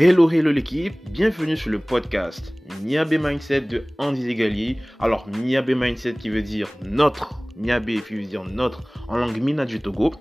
Hello, hello l'équipe, bienvenue sur le podcast Niabe Mindset de Andy Zegali. Alors, Niabe Mindset qui veut dire notre, Niabe qui veut dire notre en langue mina du Togo,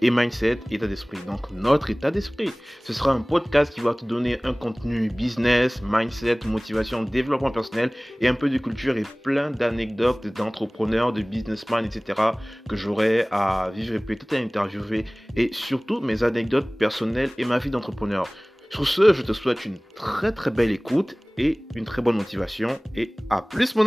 et Mindset, état d'esprit. Donc, notre état d'esprit. Ce sera un podcast qui va te donner un contenu business, mindset, motivation, développement personnel et un peu de culture et plein d'anecdotes d'entrepreneurs, de businessmen, etc. que j'aurai à vivre et peut-être à interviewer et surtout mes anecdotes personnelles et ma vie d'entrepreneur. Sur ce, je te souhaite une très très belle écoute et une très bonne motivation. Et à plus mon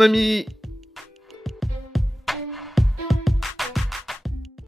ami